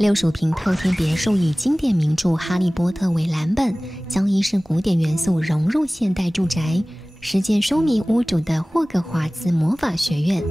六十平透天别墅以经典名著《哈利波特》为蓝本，将英式古典元素融入现代住宅，实践书迷屋主的霍格华兹魔法学院。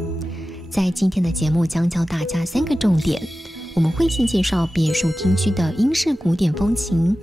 在今天的节目将教大家三个重点，我们会先介绍别墅厅区的英式古典风情，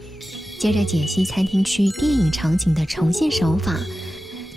接着解析餐厅区电影场景的重现手法，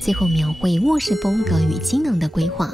最后描绘卧室风格与机能的规划。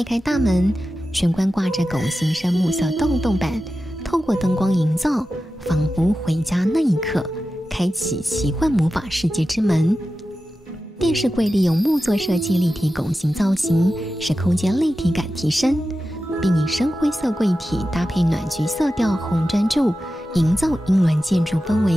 推开大门，玄关挂着拱形深木色洞洞板，透过灯光营造，仿佛回家那一刻，开启奇幻魔法世界之门。电视柜利用木作设计立体拱形造型，使空间立体感提升，并以深灰色柜体搭配暖橘色调红砖柱，营造英伦建筑氛围。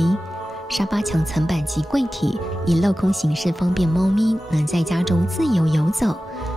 沙发墙层板及柜体以镂空形式，方便猫咪能在家中自由游走。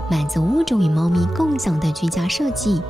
满足屋主与猫咪共享的居家设计。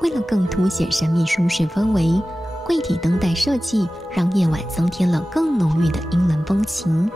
为了更凸显神秘舒适氛围，柜体灯带设计让夜晚增添了更浓郁的英伦风情。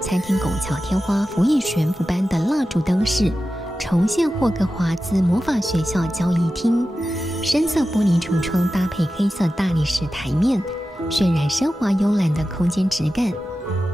餐厅拱桥天花浮以悬浮般的蜡烛灯饰，重现霍格华兹魔法学校交易厅。深色玻璃橱窗搭配黑色大理石台面。渲染奢华慵懒的空间质感，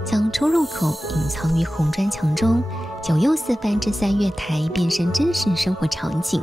将出入口隐藏于红砖墙中。九又四番之三月台变身真实生活场景。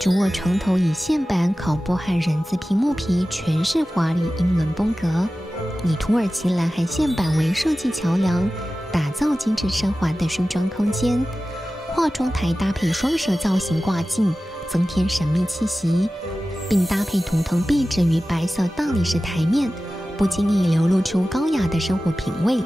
主卧床头以线板烤玻和人字屏幕皮全是华丽英伦风格，以土耳其蓝海线板为设计桥梁，打造精致奢华的梳妆空间。化妆台搭配双蛇造型挂镜，增添神秘气息，并搭配图腾壁纸与白色大理石台面，不经意流露出高雅的生活品味。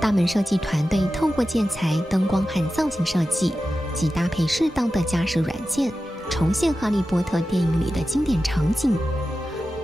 大门设计团队透过建材、灯光和造型设计，及搭配适当的家饰软件，重现《哈利波特》电影里的经典场景，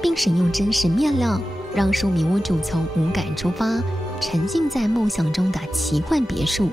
并使用真实面料，让书迷屋主从无感出发，沉浸在梦想中的奇幻别墅。